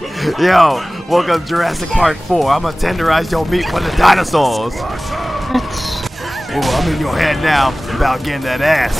Yo, welcome to Jurassic Park 4. I'm gonna tenderize your meat for the dinosaurs. Ooh, I'm in your head now about getting that ass.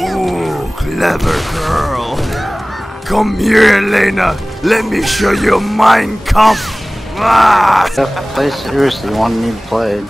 Ooh, clever girl. Come here, Elena. Let me show you Mein Kampf. Ah! Jeff, play seriously, wanted me to play.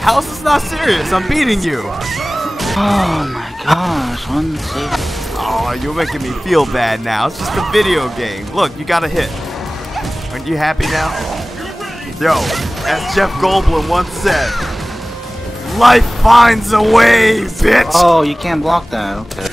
How is this not serious? I'm beating you. Oh my gosh, one save. Oh, you're making me feel bad now. It's just a video game. Look, you got a hit. Aren't you happy now? Yo, as Jeff Goldblum once said, life finds a way, bitch. Oh, you can't block that. Okay.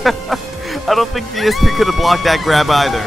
I don't think the DSP could have blocked that grab either.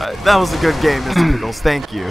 Uh, that was a good game, Mr. Pickles. Thank you.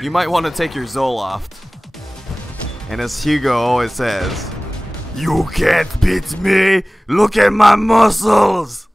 You might want to take your Zoloft. And as Hugo always says, You can't beat me. Look at my muscles.